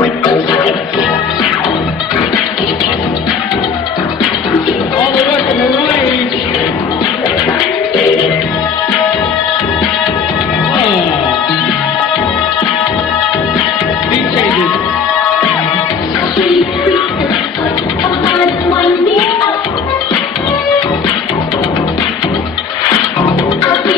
Thank.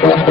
Thank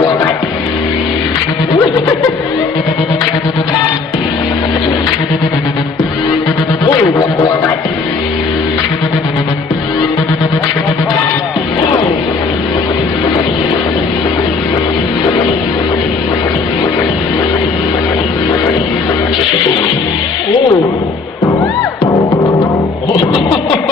you.